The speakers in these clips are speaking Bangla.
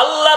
আল্লাহ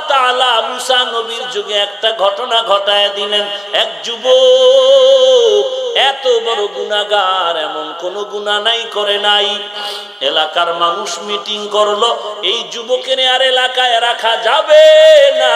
মুসা নবীর যুগে একটা ঘটনা ঘটায় দিলেন। এক যুবক এত বড় গুনাহগার, এমন কোন গুনাহ নাই, করে নাই। এলাকার মানুষ মিটিং করল, এই যুবকের আর এলাকায় রাখা যাবে না।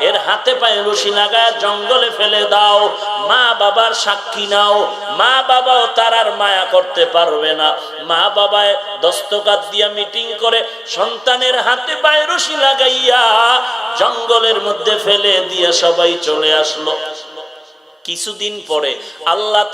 এর হাতে পায়ে লাগায় জঙ্গলে ফেলে দাও। মা বাবার সাক্ষী নাও। মা বাবাও তার আর মায়া করতে পারবে না। মা বাবায় দস্তকাত দিয়া মিটিং করে সন্তানের হাতে পায়ে রশি লাগাইয়া জঙ্গলের মধ্যে ফেলে দিয়ে সবাই চলে আসলো। কিছুদিন পরে আল্লাহ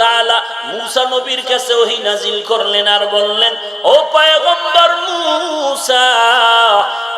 মুসা নবীর কাছে ওহী নাজিল করলেন আর বললেন, ও পয়গম্বর মুসা,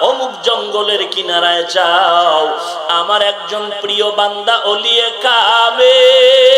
অমুক জঙ্গলের কিনারায় যাও। আমার একজন প্রিয় বান্দা অলিয়ে কামেল।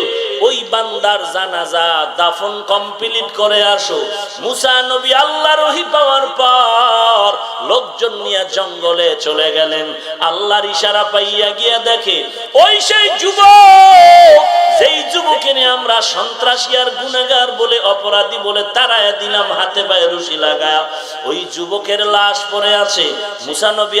ওই বান্দার জানাজা দাফন কমপ্লিট করে আসো। মুসা নবী আল্লাহর ওহী পাওয়ার পর লোকজন নিয়ে জঙ্গলে চলে গেলেন। আল্লাহর ইশারা পাইয়া গিয়া দেখে, ওই সেই যুবক, যেই যুবকে নিয়ে আমরা সন্ত্রাসী আর গুনাগার বলে, অপরাধী বলে তারায় দিলাম, হাতে পায়ে রশি লাগায়া। ওই যুবকের লাশ পড়ে আছে। মুসা নবী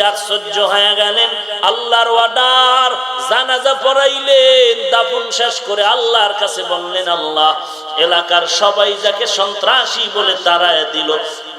আশ্চর্য হয়ে গেলেন। আল্লাহর ওয়ার্ডার জানাজা পড়াইলেন, দাফন শেষ করে আল্লাহর কাছে বললেন, আল্লাহ, এলাকার সবাই যাকে সন্ত্রাসী বলে তারায় দিল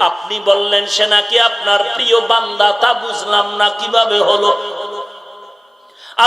আপনি বললেন, সে নাকি আপনার প্রিয় বান্দা, তা বুঝলাম না, কীভাবে হলো?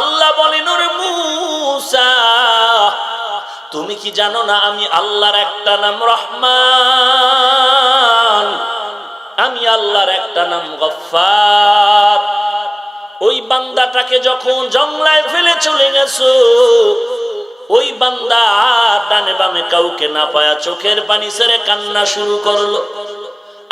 আল্লাহ বলেন, ওরে মুসা, তুমি কি জানো না, আমি আল্লাহর একটা নাম রহমান? আমি আল্লাহর একটা নাম গফফার। ওই বান্দাটাকে যখন জংলায় ফেলে চলে গেছো, ওই বান্দা ডানে বামে কাউকে না পায়া চোখের পানি ছেড়ে কান্না শুরু করল।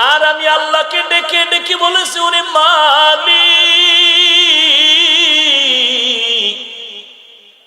আর আমি আল্লাহকে ডেকে ডেকে বলেছি, ওরে মালিক,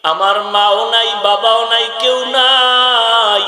আমার মাও নাই, বাবাও নাই, কেউ নাই।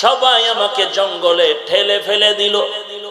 সবাই আমাকে জঙ্গলে ঠেলে ফেলে দিল।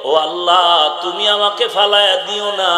ও আল্লাহ, তুমি আমাকে ফালায়া দিও না।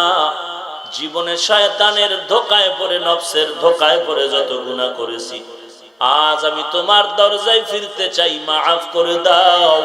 জীবনে শয়তানের ধোকায় পড়ে, নফসের ধোকায় পড়ে যত গুণা করেছি। আজ আমি তোমার দরজায় ফিরতে চাই, মাফ করে দাও।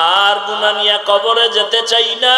আর গুনা নিয়ে কবরে যেতে চাই না।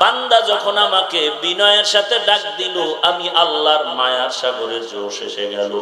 বান্দা যখন আমাকে বিনয়ের সাথে ডাক দিল, আমি আল্লাহর মায়ার সাগরে জোশ এসে গেল।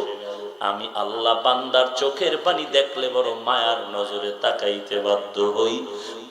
আমি আল্লাহ বান্দার চোখের পানি দেখলে বড় মায়ার নজরে তাকাইতে বাধ্য হই।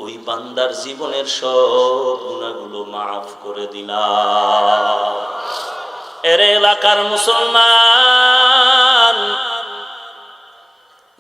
ওই বান্দার জীবনের সব গুণাগুলো মাফ করে দিলাম। এর এলাকার মুসলমান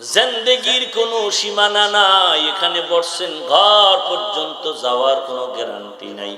জেন্দেগির কোনো সীমানা নাই। এখানে বসছেন, ঘর পর্যন্ত যাওয়ার কোনো গ্যারান্টি নাই।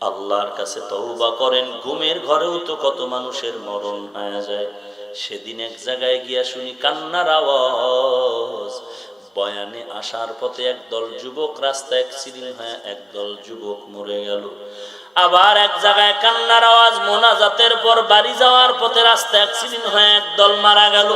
আল্লাহর কাছে তওবা করেন, ঘুমের ঘরেও তো কত মানুষের মরণ হয়ে যায়। সেদিন এক জায়গায় গিয়া শুনি কান্নার আওয়াজ। বয়ানে আসার পথে একদল যুবক রাস্তা অ্যাক্সিডেন্ট হয়ে একদল যুবক মরে গেল। আবার এক জায়গায় কান্নার আওয়াজ, মোনাজাতের পর বাড়ি যাওয়ার পথে রাস্তা অ্যাক্সিডেন্ট হয়ে একদল মারা গেল।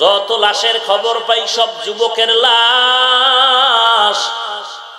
যত লাশের খবর পাই, সব যুবকের লাশ।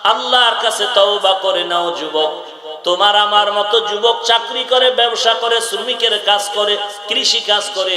আল্লাহর কাছে তওবা করে নাও, যুবক। তোমার আমার মতো যুবক চাকরি করে, ব্যবসা করে, শ্রমিকের কাজ করে, কৃষি কাজ করে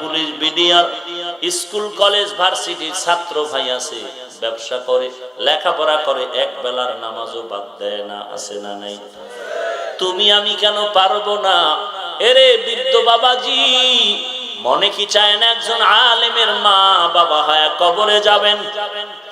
পুলিশ স্কুল, কলেজ ভার্সিটির ছাত্র ভাই আছে, ব্যবসা করে, লেখাপড়া করে, এক বেলার নামাজও বাদ দেয় না, আছে না নাই? তুমি আমি কেন পারব না? এরে বৃদ্ধ বাবাজি মনে কি চায় না একজন আলেমের মা বাবা হয় কবরে যাবেন?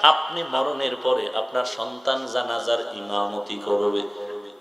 আপনি মরণের পরে আপনার সন্তান জানাজার ইমামতি করবে।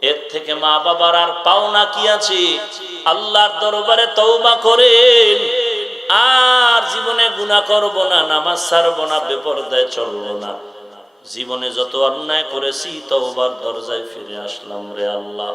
এর থেকে মা বাবার আর পাওনা কি আছে? আল্লাহর দরবারে তওবা করেন। আর জীবনে গুনাহ করব না, নামাজ ছাড়বো না, বেপরদায় চলবো না। জীবনে যত অন্যায় করেছি, তওবার দরজায় ফিরে আসলাম রে আল্লাহ।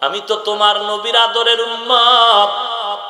আমি তো তোমার নবীর আদরের উম্মত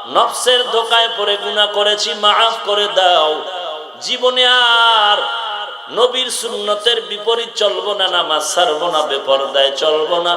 নফসের ধোকায় পরে গুনাহ করেছি, মাফ করে দাও। জীবনে আর নবীর সুন্নতের বিপরীত চলবো না, নামাজ ছাড়বো না, বেপরদায় চলবো না।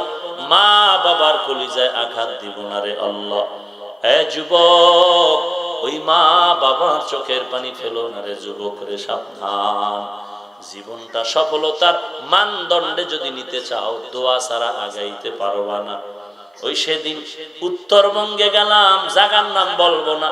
মা বাবার কলিজায় আঘাত দিব না রে আল্লাহ। যুবক, ওই মা বাবার চোখের পানি ফেলো না রে যুবক রে, সাবধান। জীবনটা সফলতার মানদণ্ডে যদি নিতে চাও, দোয়া ছাড়া আগাইতে পারবা না। ওই সেদিন উত্তরবঙ্গে গেলাম জাগার নাম বলব না।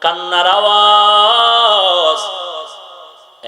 কান্নার আওয়াজ,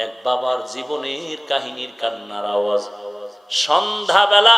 এক বাবার জীবনের কাহিনীর কান্নার আওয়াজ। সন্ধ্যাবেলা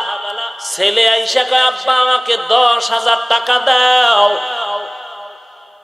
ছেলে আইসা কয়, আব্বা, আমাকে দশ হাজার টাকা দাও।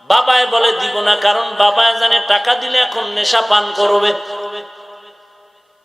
বাবায় বলে, দিব না, কারণ বাবায় জানে টাকা দিলে এখন নেশা পান করবে।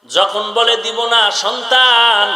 যখন বলে, দিব না, সন্তান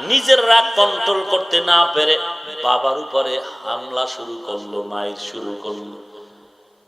নিজের রাগ কন্ট্রোল করতে না পেরে বাবার উপরে হামলা শুরু করল, মায়ের শুরু করল।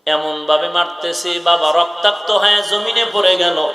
এমন ভাবে মারতেছে, বাবা রক্তাক্ত হয়ে জমিনে পড়ে গেল।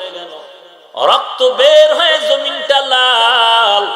রক্ত বের হয়ে জমিনটা লাল।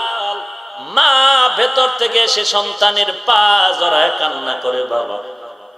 মা ভেতর থেকে সে সন্তানের পা জড়ায় কান্না করে, বাবা,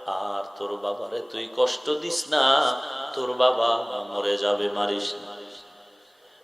আর তোর বাবারে তুই কষ্ট দিস না। তোর বাবা মরে যাবে, মারিস না।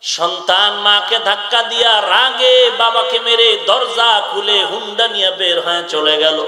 সন্তান মাকে ধাক্কা দিয়া রাগে বাবাকে মেরে দরজা খুলে হুন্ডা নিয়ে বের হয়ে চলে গেল।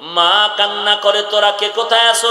মা কান্না করে, তোরা কে কোথায় আসো?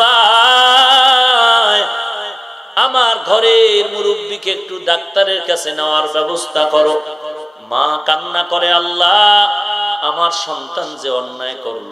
আমার ঘরের মুরব্বীকে একটু ডাক্তারের কাছে নেওয়ার ব্যবস্থা করো। মা কান্না করে, আল্লাহ, আমার সন্তান যে অন্যায় করল,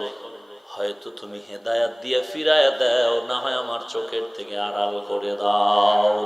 হয়তো তুমি হেদায়াত দিয়ে ফিরায় দাও, না হয় আমার চোখের থেকে আড়াল করে দাও।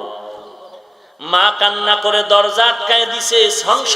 মা কান্না করে দরজা আটকায় দিছে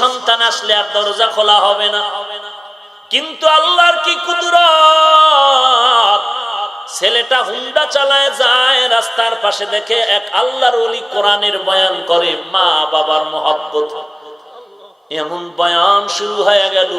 সন্তান আসলে আর দরজা খোলা হবে না। কিন্তু আল্লাহর কি কুদরত? ছেলেটা হুন্ডা চালায় যায়, রাস্তার পাশে দেখে এক আল্লাহর অলি কোরআনের বয়ান করে, মা, বাবার মহব্বত। এমন বয়ান শুরু হয়ে গেল।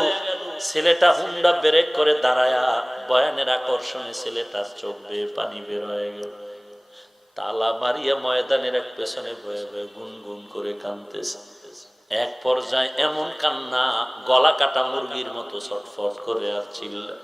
ছেলেটা হুন্ডা ব্রেক করে দাঁড়ায়া, বয়ানের আকর্ষণে ছেলেটার চোখ বেয়ে পানি বের হয়ে গেল। তালা মারিয়া ময়দানের এক পেছনে বয়ে বয়ে গুনগুন করে কানতেছে এক পর্যায়ে এমন কান্না, গলা কাটা মুরগির মতো ছটফট করে আর চিল্লা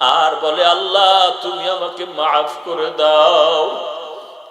আর বলে, আল্লাহ, তুমি আমাকে মাফ করে দাও।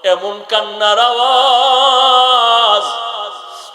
এমন কান্নার আওয়াজ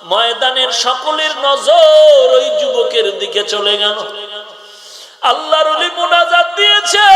ময়দানের সকলের নজর ওই যুবকের দিকে চলে গেল। আল্লাহর অলি মোনাজাত দিয়েছে।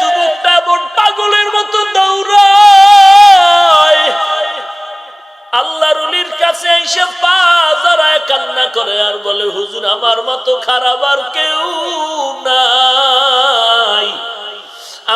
যুবকটা এমন পাগলের মতো কাছে এসে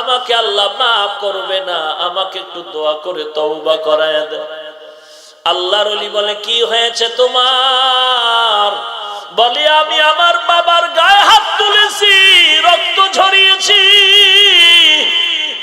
আমাকে আল্লাহ মাফ করবে না, আমাকে একটু দোয়া করে তওবা করায় দেয় আল্লাহর অলি বলে, কি হয়েছে তোমার? বলে, আমি আমার বাবার গায়ে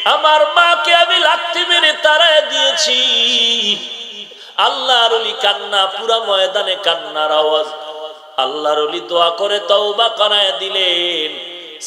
আমার মাকে আমি লাথি মেরে তারায় দিয়েছি। আল্লাহর কান্না, পুরা ময়দানে কান্নার আওয়াজ। আল্লাহর দোয়া করে তওবা করায় দিলেন।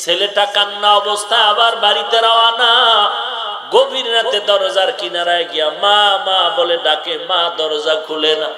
ছেলেটা কান্না অবস্থা আবার বাড়িতে রওয়ানা গভীর রাতে দরজার কিনারায় গিয়া মা মা বলে ডাকে, মা, দরজা খুলে না।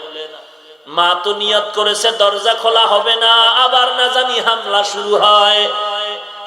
মা তো নিয়ত করেছে, দরজা খোলা হবে না। আবার না জানি হামলা শুরু হয়।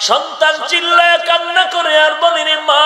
সন্তান চিল্লায় কান্না করে আর বলিনি মা,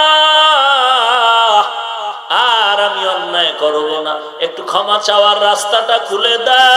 আর আমি অন্যায় করব না। একটু ক্ষমা চাওয়ার রাস্তাটা খুলে দাও।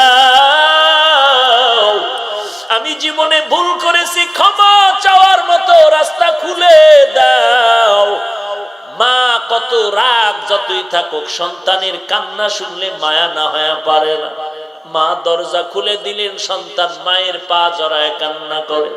আমি জীবনে ভুল করেছি, ক্ষমা চাওয়ার মতো রাস্তা খুলে দাও। মা, কত রাগ যতই থাকুক, সন্তানের কান্না শুনলে মায়া না হয়ে পারে না। মা দরজা খুলে দিলেন, সন্তান মায়ের পা জড়ায় কান্না করে।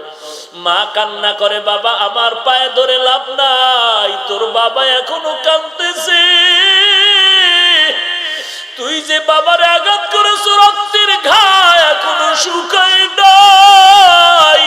মা কান্না করে, বাবা, আমার পায়ে ধরে লাভ নাই, তোর বাবা এখনও কাঁদতেছে। তুই যে বাবার আঘাত করেছ, রক্তের ঘায় এখনও শুকায় নাই।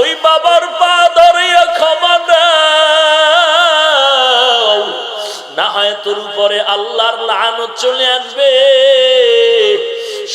ওই বাবার পা ধরিয়া ক্ষমা না হয় তোর উপরে আল্লাহর লানত চলে আসবে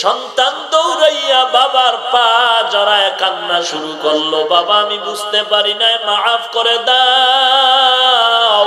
সন্তান দৌড়াইয়া বাবার পা জড়ায় কান্না শুরু করল। বাবা, আমি বুঝতে পারি নাই, মাফ করে দাও।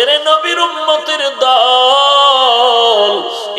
এরে নবীর উম্মতের দল,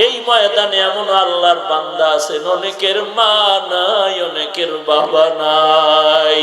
এই ময়দানে এমন আল্লাহর বান্দা আছেন, অনেকের মা নাই, অনেকের বাবা নাই।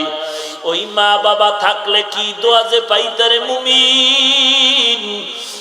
ওই মা বাবা থাকলে কি দোয়া যে পাইতারে মুমিন?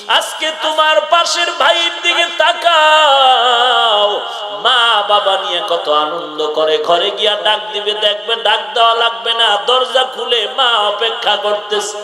আজকে তোমার পাশের ভাইয়ের দিকে তাকাও। মা বাবা নিয়ে কত আনন্দ করে। ঘরে গিয়া ডাক দিবে, দেখবে ডাক দেওয়া লাগবে না। দরজা খুলে মা অপেক্ষা করতেছে।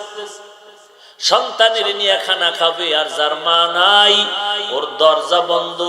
সন্তানের নিয়ে খানা খাবে আর যার মা নাই, ওর দরজা বন্ধ।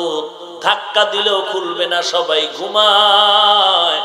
ধাক্কা দিলেও খুলবে না, সবাই ঘুমায়।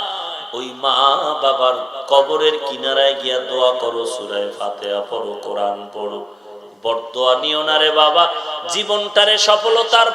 ওই মা বাবার কবরের কিনারায় গিয়া দোয়া করো, সুরায় ফাতেহা পড়ো, কোরআন পড়ো। বরদোয়া নিও না রে বাবা। জীবনটারে সফলতার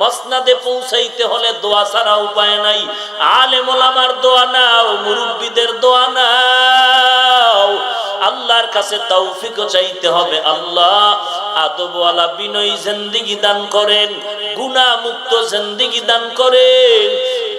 মসনাদে পৌঁছাইতে হলে দোয়া ছাড়া উপায় নাই। ওলামার দোয়া নাও, মুরব্বীদের দোয়া নাও। আল্লাহর কাছে তৌফিক চাইতে হবে। আল্লাহ আদবওয়ালা বিনয়ী জিন্দিগি দান করেন গুনাহ মুক্ত জিন্দিগি দান করেন।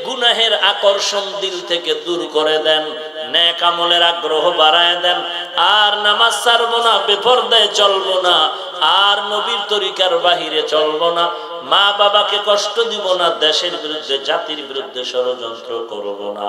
গুনাহের আকর্ষণ দিল থেকে দূর করে দেন ন্যাক আমলের আগ্রহ বাড়ায় দেন। আর নামাজ ছাড়বো না বেপরদায় চলবো না আর নবীর তরিকার বাহিরে চলবো না মা বাবাকে কষ্ট দিব না দেশের বিরুদ্ধে জাতির বিরুদ্ধে ষড়যন্ত্র করব না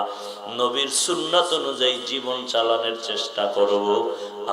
নবীর সুন্নত অনুযায়ী জীবন চালানোর চেষ্টা করব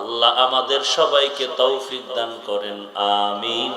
আল্লাহ আমাদের সবাইকে তৌফিক দান করেন আমিন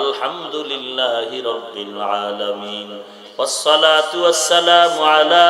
আলহামদুলিল্লাহি রব্বিল আলামিন والصلاة والسلام على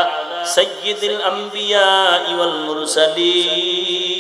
سيد الأنبياء والمرسلين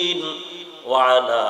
وعلى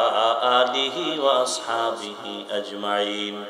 آله وأصحابه أجمعين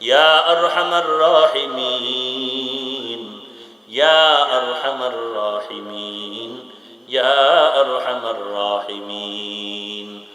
يا أرحم الراحمين يا أرحم الراحمين يا أرحم الراحمين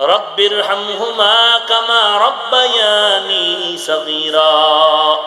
رب ارحمهما كما ربياني صغيرا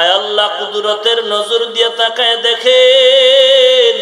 আয় আল্লাহ কুদরতের নজর দিয়ে তাকায় দেখেন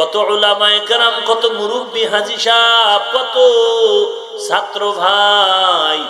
কত ওলামায়ে কেরাম, কত মুরব্বী হাজি সাহেব, কত ছাত্র ভাই,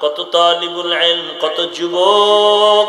কত তালিবুল ইলম, কত যুবক।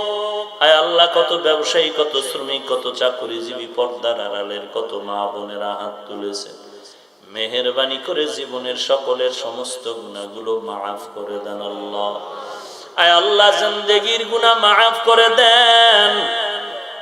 আয় আল্লাহ, কত ব্যবসায়ী, কত শ্রমিক, কত চাকরিজীবী, পর্দার আড়ালের কত মা বোনেরা হাত তুলেছেন। মেহেরবানি করে জীবনের সকলের সমস্ত গুণাগুলো মাফ করে দেন আল্লাহ। আয় আল্লাহ, জিন্দেগির গুনাহ মাফ করে দেন।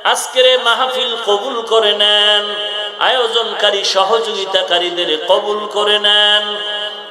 আজকের মাহফিল কবুল করে নেন। আয়োজনকারী, সহযোগিতাকারীদের কবুল করে নেন।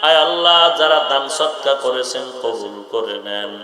আয় আল্লাহ, যারা দান সৎকা করেছেন কবুল করে নেন।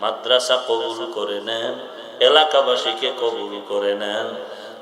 মাদ্রাসা কবুল করে নেন। এলাকাবাসীকে কবুল করে নেন।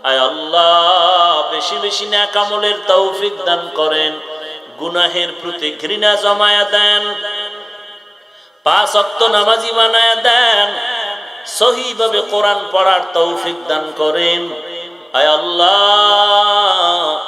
আয় আল্লাহ, বেশি বেশি ন্যাকামলের তৌফিক দান করেন। গুনাহের প্রতি ঘৃণা জমায়া দেন। পাঁচ অক্ত নামাজি বানায় দেন। সহিভাবে কোরআন পড়ার তৌফিক দান করেন। আয় আল্লাহ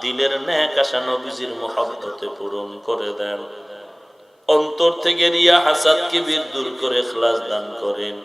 দিলের ন্যাক আশা নবীজির মোহাব্বতে পূরণ করে দেন। অন্তর থেকে রিয়া হাসাদ কিবির দূর করে খ্লাস দান করেন।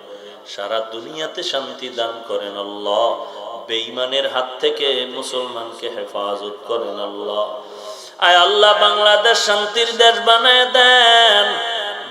সারা দুনিয়াতে শান্তি দান করেন আল্লাহ। বেঈমানের হাত থেকে মুসলমানকে হেফাজত করেন আল্লাহ। আয় আল্লাহ, বাংলাদেশ শান্তির দেশ বানায় দেন।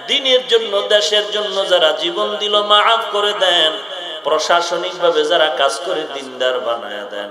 দিনের জন্য, দেশের জন্য যারা জীবন দিল, মাফ করে দেন। প্রশাসনিকভাবে যারা কাজ করে দিনদার বানায় দেন,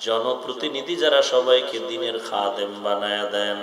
জনপ্রতিনিধি যারা সবাইকে দিনের খাদেম বানায় দেন।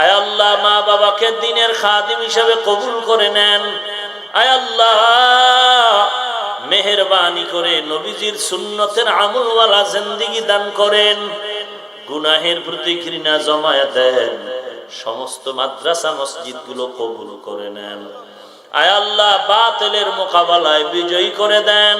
আয় আল্লাহ, মা বাবাকে দিনের খাদিম হিসাবে কবুল করে নেন। আয় আল্লাহ, মেহরবানি করে নবীজির সুন্নতের আমলওয়ালা জিন্দিগি দান করেন। গুনাহের প্রতি ঘৃণা জমায় দেন। সমস্ত মাদ্রাসা মসজিদগুলো কবুল করে নেন। আয় আল্লাহ বাতিলের মোকাবেলায় বিজয়ী করে দেন।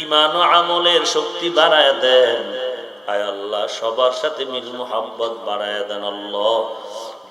ইমান ও আমলের শক্তি বাড়ায় দেন। আয় আল্লাহ সবার সাথে মিল মোহাব্বত বাড়ায় দেন আল্লাহ।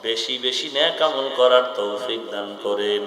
বেশি বেশি ন্যাক আমল করার তৌফিক দান করেন।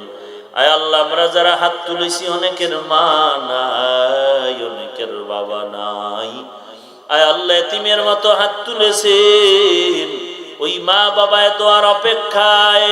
আয় আল্লাহ আমরা যারা হাত তুলেছি, অনেকের মা নাই, অনেকের বাবা নাই। আয় আল্লাহ এতিমের মতো হাত তুলেছেন। ওই মা বাবায় দোয়ার অপেক্ষায়।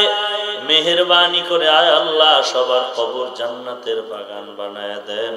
মেহরবানি করে আয় আল্লাহ, সবার কবর জান্নাতের বাগান বানায় দেন।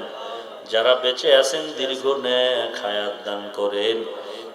যারা বেঁচে আছেন, দীর্ঘ হায়াত দান করেন।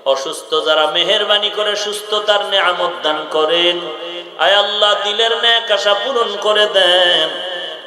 অসুস্থ যারা মেহরবানি করে, সুস্থতার নেয়ামত দান করেন। আয় আল্লাহ, দিলের ন্যাক আশা পূরণ করে দেন।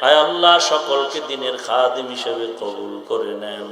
আয় আল্লাহ, সকলকে দিনের খাদিম হিসেবে কবুল করে নেন।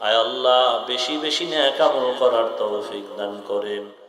আয় আল্লাহ, বেশি বেশি ন্যাক আমল করার তৌফিক দান করেন।